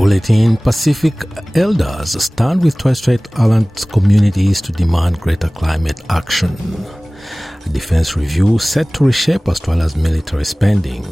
bulletin Pacific elders stand with Torres Strait Islands communities to demand greater climate action. A defense review set to reshape Australia's military spending.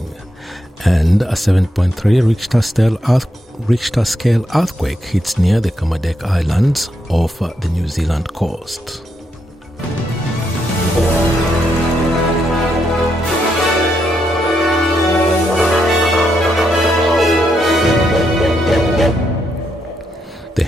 And a 7.3 Richter scale, earth, Richter scale earthquake hits near the Kermadec Islands off the New Zealand coast.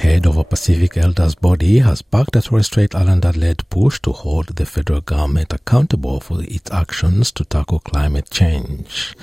Head of a Pacific Elders body has backed a Torres Strait Islander led push to hold the federal government accountable for its actions to tackle climate change.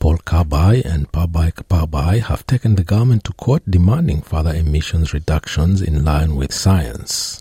Paul Kabai and Pabai Pabai have taken the government to court demanding further emissions reductions in line with science.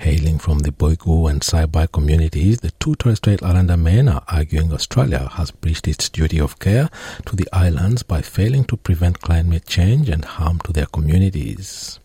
Hailing from the Boigu and Saibai communities, the two Torres Strait Islander men are arguing Australia has breached its duty of care to the islands by failing to prevent climate change and harm to their communities.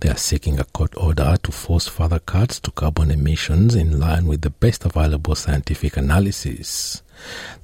They are seeking a court order to force further cuts to carbon emissions in line with the best available scientific analysis.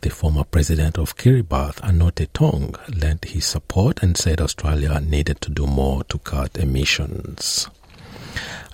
The former president of Kiribati, Anote Tong, lent his support and said Australia needed to do more to cut emissions.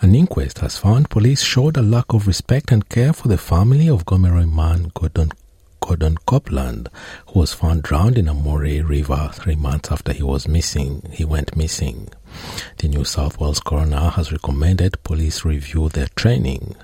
An inquest has found police showed a lack of respect and care for the family of Gomeroi man Gordon, Gordon Copeland, who was found drowned in a Moree River three months after he was missing. He went missing. The New South Wales coroner has recommended police review their training,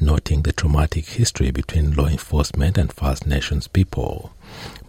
noting the traumatic history between law enforcement and First Nations people.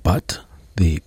But the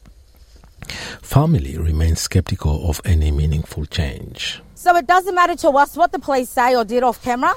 family remains skeptical of any meaningful change. So it doesn't matter to us what the police say or did off camera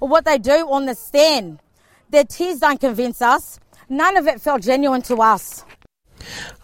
or what they do on the stand. Their tears don't convince us. None of it felt genuine to us.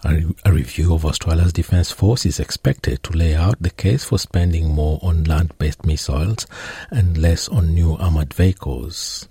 A, a, review of Australia's Defence Force is expected to lay out the case for spending more on land based missiles and less on new armoured vehicles.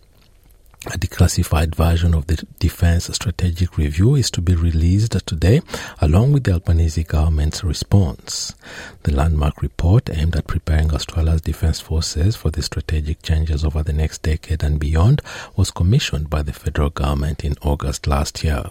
A declassified version of the Defence Strategic Review is to be released today, along with the Albanese government's response. The landmark report, aimed at preparing Australia's defence forces for the strategic changes over the next decade and beyond, was commissioned by the federal government in August last year.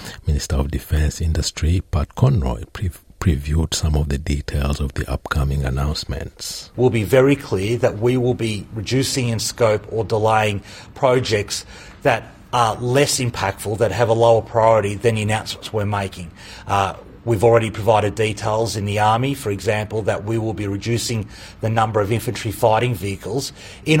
Minister of Defence Industry Pat Conroy pre- previewed some of the details of the upcoming announcements. We'll be very clear that we will be reducing in scope or delaying projects that are less impactful, that have a lower priority than the announcements we're making. Uh, We've already provided details in the Army, for example, that we will be reducing the number of infantry fighting vehicles in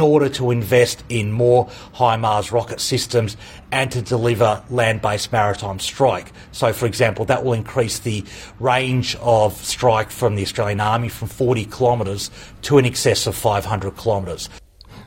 order to invest in more HIMARS rocket systems and to deliver land based maritime strike. So, for example, that will increase the range of strike from the Australian Army from 40 kilometres to in excess of 500 kilometres.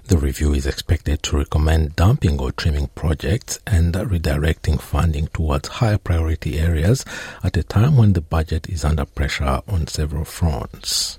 The review is expected to recommend dumping or trimming projects and redirecting funding towards higher priority areas at a time when the budget is under pressure on several fronts.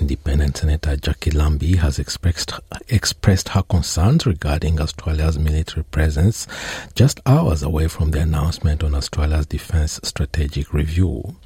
Independent Senator Jackie Lambie has expressed, expressed her concerns regarding Australia's military presence just hours away from the announcement on Australia's Defence Strategic Review.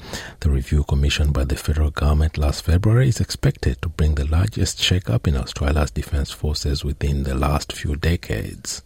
The review commissioned by the federal government last February is expected to bring the largest shake-up in Australia's defence forces within the last few decades.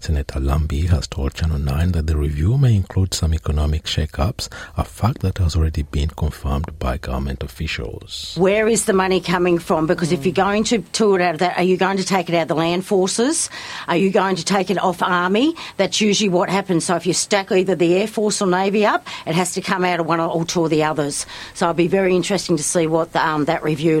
Senator Lambie has told Channel 9 that the review may include some economic shake-ups, a fact that has already been confirmed by government officials. Where is the money coming from? Because if you're going to do it out of that, are you going to take it out of the land forces? Are you going to take it off army? That's usually what happens. So if you stack either the air force or navy up, it has to come out of one or two of the others. So it'll be very interesting to see what the, um, that review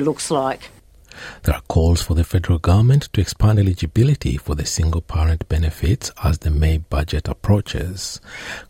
looks like. There are calls for the federal government to expand eligibility for the single parent benefits as the May budget approaches.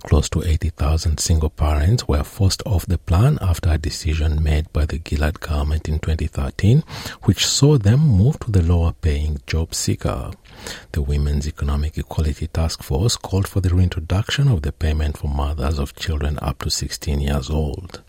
Close to 80,000 single parents were forced off the plan after a decision made by the Gillard government in 2013, which saw them move to the lower paying job seeker. The Women's Economic Equality Task Force called for the reintroduction of the payment for mothers of children up to 16 years old.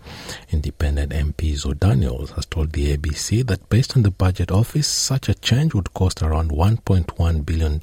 Independent MP Zoe Daniels has told the ABC that based on the Budget Office, such a change would cost around $1.1 billion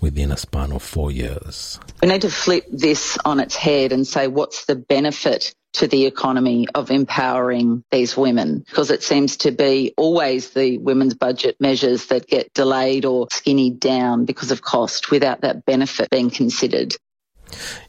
within a span of four years. We need to flip this on its head and say, what's the benefit to the economy of empowering these women because it seems to be always the women's budget measures that get delayed or skinnied down because of cost without that benefit being considered.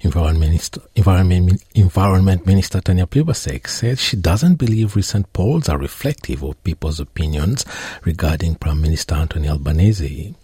Environment Minister, Environment, Environment Minister Tanya Plibersek said she doesn't believe recent polls are reflective of people's opinions regarding Prime Minister Anthony Albanese.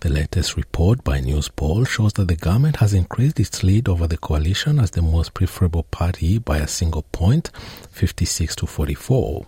The latest report by Newspoll shows that the government has increased its lead over the coalition as the most preferable party by a single point, 56 to 44.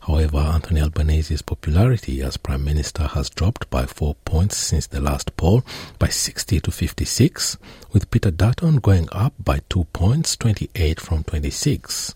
However, Anthony Albanese's popularity as Prime Minister has dropped by four points since the last poll, by 60 to 56, with Peter Dutton going up by two points, 28 from 26.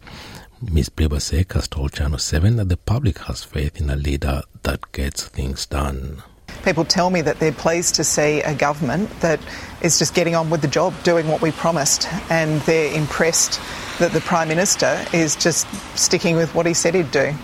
Ms. Plibersek has told Channel 7 that the public has faith in a leader that gets things done. People tell me that they're pleased to see a government that is just getting on with the job, doing what we promised, and they're impressed that the Prime Minister is just sticking with what he said he'd do.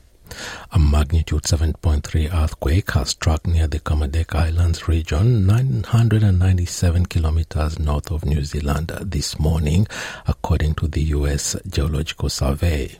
A magnitude 7.3 earthquake has struck near the Kermadec Islands region, 997 kilometers north of New Zealand this morning, according to the U.S. Geological Survey.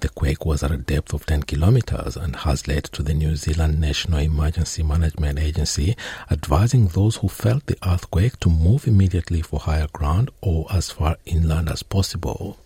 The quake was at a depth of 10 kilometers and has led to the New Zealand National Emergency Management Agency advising those who felt the earthquake to move immediately for higher ground or as far inland as possible.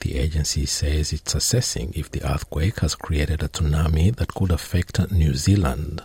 The agency says it's assessing if the earthquake has created a tsunami that could affect New Zealand.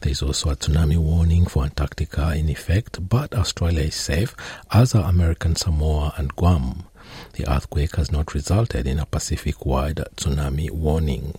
There is also a tsunami warning for Antarctica in effect, but Australia is safe, as are American Samoa and Guam. The earthquake has not resulted in a Pacific wide tsunami warning.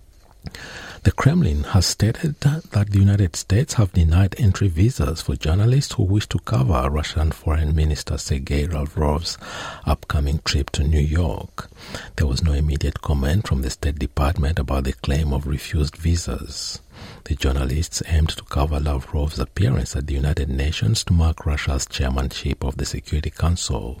The Kremlin has stated that the United States have denied entry visas for journalists who wish to cover Russian Foreign Minister Sergei Lavrov's upcoming trip to New York. There was no immediate comment from the State Department about the claim of refused visas. The journalists aimed to cover Lavrov's appearance at the United Nations to mark Russia's chairmanship of the Security Council.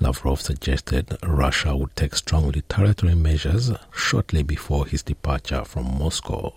Lavrov suggested Russia would take strong retaliatory measures shortly before his departure from Moscow.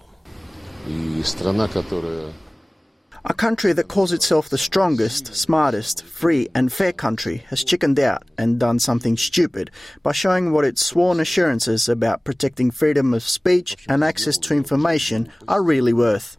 A country that calls itself the strongest, smartest, free, and fair country has chickened out and done something stupid by showing what its sworn assurances about protecting freedom of speech and access to information are really worth.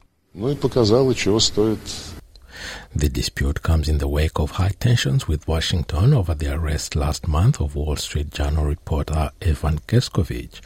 The dispute comes in the wake of high tensions with Washington over the arrest last month of Wall Street Journal reporter Evan Gershkovich,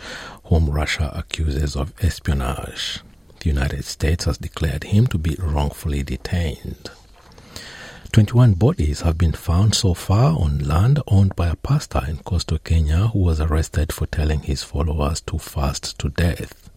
whom Russia accuses of espionage. The United States has declared him to be wrongfully detained. 21 bodies have been found so far on land owned by a pastor in coastal Kenya who was arrested for telling his followers to fast to death.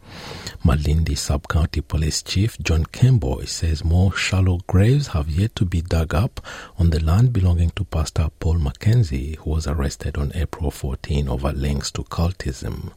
Malindi Sub-County Police Chief John Kemboi says more shallow graves have yet to be dug up on the land belonging to Pastor Paul Mackenzie, who was arrested on April 14 over links to cultism.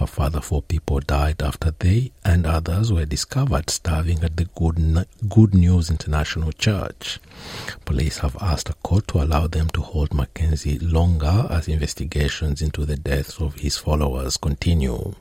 A further four people died after they and others were discovered starving at the Good, Good News International Church. Police have asked a court to allow them to hold Mackenzie longer as investigations into the deaths of his followers continue.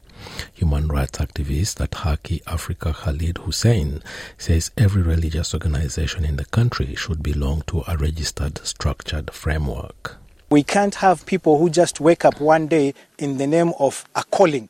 Human rights activist at Haki Africa Khalid Hussein says every religious organization in the country should belong to a registered structured framework. We can't have people who just wake up one day in the name of a calling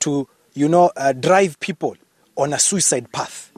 to, you know, uh, drive people on a suicide path.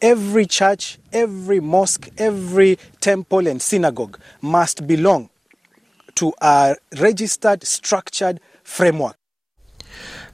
Every church, every mosque, every temple and synagogue must belong to a registered, structured framework.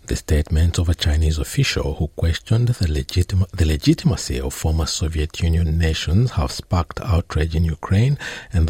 The statements of a Chinese official who questioned the, the, legitimacy of former Soviet Union nations have sparked outrage in Ukraine and,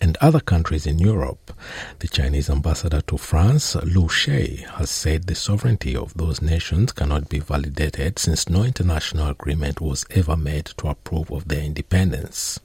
and other countries in Europe. The Chinese ambassador to France, Lu Shaye, has said the sovereignty of those nations cannot be validated since no international agreement was ever made to approve of their independence.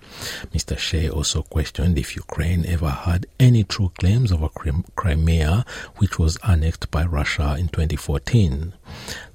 Mr. Shaye also questioned if Ukraine ever had any true claims over Crimea, which was annexed by Russia in 2014. 2014.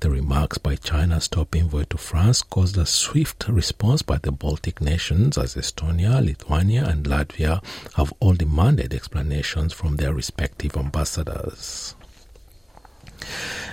The remarks by China's top envoy to France caused a swift response by the Baltic nations as Estonia, Lithuania, and Latvia have all demanded explanations from their respective ambassadors.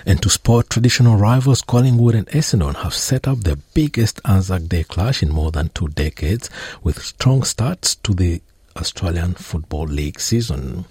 And to sport, traditional rivals Collingwood and Essendon have set up their biggest Anzac Day clash in more than two decades with strong starts to the Australian Football League season.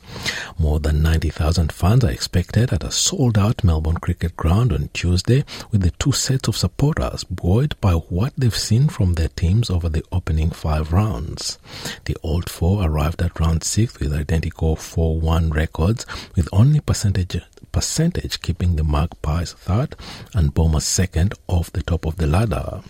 More than 90,000 fans are expected at a sold out Melbourne Cricket Ground on Tuesday, with the two sets of supporters buoyed by what they've seen from their teams over the opening five rounds. The Old Four arrived at round six with identical 4 1 records, with only percentage percentage, keeping the Magpies third and Bombers second off the top of the ladder.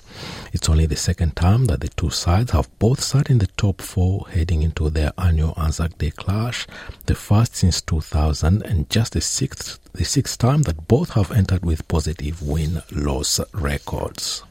It's only the second time that the two sides have both sat in the top four heading into their annual Anzac Day clash, the first since 2000 and just the sixth, the sixth time that both have entered with positive win-loss records.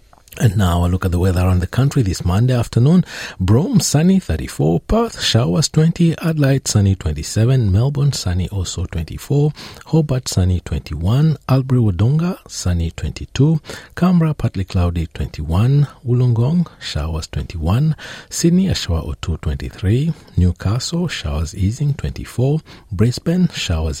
And now a look at the weather around the country this Monday afternoon. Broome, sunny 34. Perth, showers 20. Adelaide, sunny 27. Melbourne, sunny also 24. Hobart, sunny 21. Albury Wodonga, sunny 22. Canberra, partly cloudy 21. Wollongong, showers 21. Sydney, a shower or two 23. Newcastle, showers easing 24. Brisbane, showers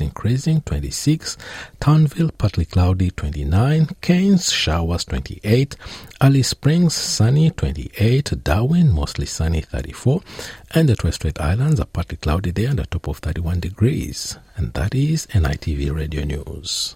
increasing 26. Townsville, partly cloudy 29. Cairns, showers 28. Alice Springs, sunny 28, Darwin, mostly sunny 34, and the Torres Strait Islands are partly cloudy there and a top of 31 degrees. And that is NITV Radio News.